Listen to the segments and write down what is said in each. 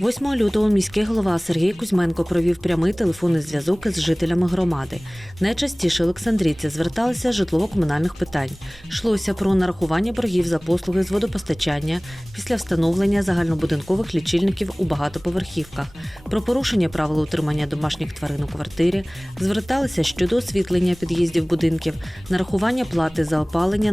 8 лютого міський голова Сергій Кузьменко провів прямий телефонний зв'язок із жителями громади. Найчастіше олександрійці зверталися з житлово-комунальних питань. Йшлося про нарахування боргів за послуги з водопостачання після встановлення загальнобудинкових лічильників у багатоповерхівках, про порушення правил утримання домашніх тварин у квартирі, зверталися щодо освітлення під'їздів будинків, нарахування плати за опалення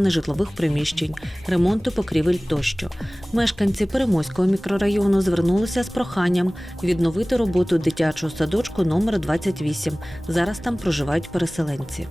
нежитлових приміщень, ремонту покрівель тощо. Мешканці Перемойського мікрорайону звернулися з проханням відновити роботу дитячого садочку номер 28. Зараз там проживають переселенці.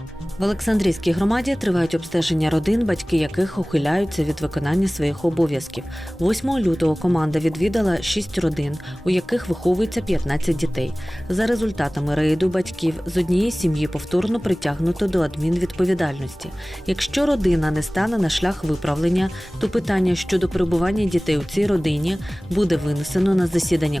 В Олександрійській громаді тривають обстеження родин, батьки яких ухиляються від виконання своїх обов'язків. 8 лютого команда відвідала 6 родин, у яких виховується 15 дітей. За результатами рейду батьків з однієї сім'ї повторно притягнуто до адмінвідповідальності. Якщо родина не стане на шлях виправлення, то питання щодо перебування дітей у цій родині буде винесено на засідання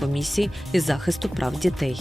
комісії із захисту прав дітей.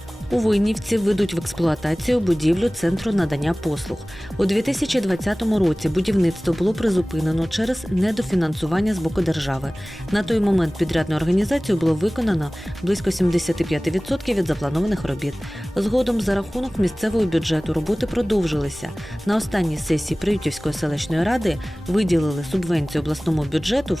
У Войнівці введуть в експлуатацію будівлю центру надання послуг. У 2020 році будівництво було призупинено через недофінансування з боку держави. На той момент підрядною організацією було виконано близько 75% від запланованих робіт. Згодом за рахунок місцевого бюджету роботи продовжилися. На останній сесії Приютівської селищної ради виділили субвенцію обласному бюджету в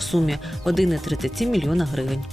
сумі 1,37 мільйона гривень.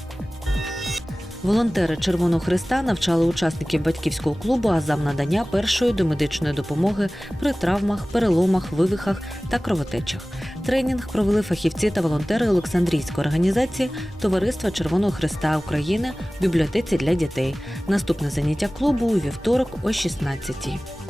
Волонтери Червоного Христа навчали учасників батьківського клубу азам надання першої домедичної допомоги при травмах, переломах, вивихах та кровотечах. Тренінг провели фахівці та волонтери Олександрійської організації Товариства Червоного Христа України в бібліотеці для дітей. Наступне заняття клубу у вівторок о 16-й.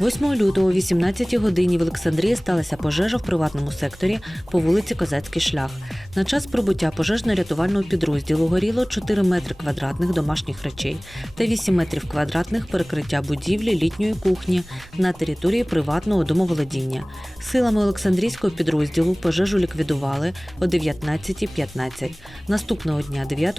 8 лютого о 18 годині в Олександрії сталася пожежа в приватному секторі по вулиці Козацький шлях. На час прибуття пожежно-рятувального підрозділу горіло 4 метри квадратних домашніх речей та 8 метрів квадратних перекриття будівлі літньої кухні на території приватного домоволодіння. Силами Олександрійського підрозділу пожежу ліквідували о 19.15. Наступного дня, 9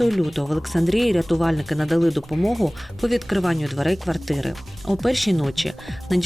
лютого, в Олександрії рятувальники надали допомогу по відкриванню дверей квартири. О першій ночі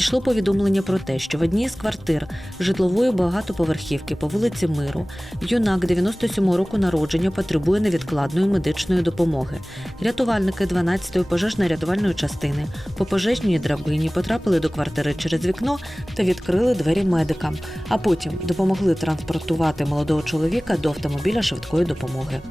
надійшло повідомлення про те, що в одній з квартир житлової багатоповерхівки по вулиці Миру юнак 97 року народження потребує невідкладної медичної допомоги. Рятувальники 12-ї пожежно-рятувальної частини по пожежній драбині потрапили до квартири через вікно та відкрили двері медикам, а потім допомогли транспортувати молодого чоловіка до автомобіля швидкої допомоги.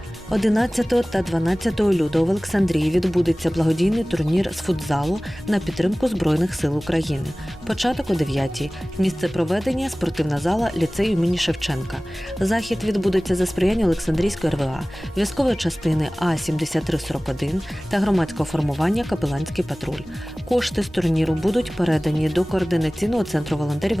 11 та 12 лютого в Олександрії відбудеться благодійний турнір з футзалу на підтримку Збройних сил України. Початок о 9 Місце проведення спортивна зала ліцею імені Шевченка. Захід відбудеться за сприяння Олександрійської РВА, військової частини А 7341 та громадського формування Капеланський патруль. Кошти з турніру будуть передані до координаційного центру волонтерів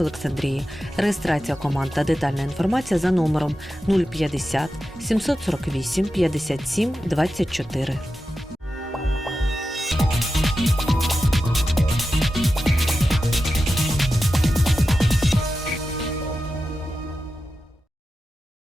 Олександрії. Реєстрація команд та детальна інформація за номером 050 748 57 24.